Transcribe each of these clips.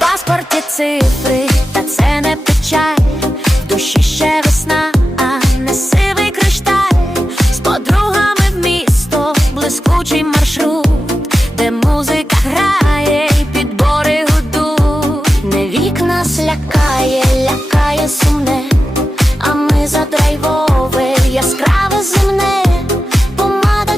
паспорті цифри, та це не печаль, в душі ще весна, а не сивий кришталь, з подругами в місто, блискучий маршрут, де музика грає, і підбори гудуть. Не вікна слякає, лякає, лякає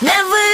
Never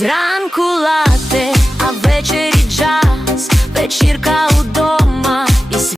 Зранку лате, а ввечері джаз, вечірка у домі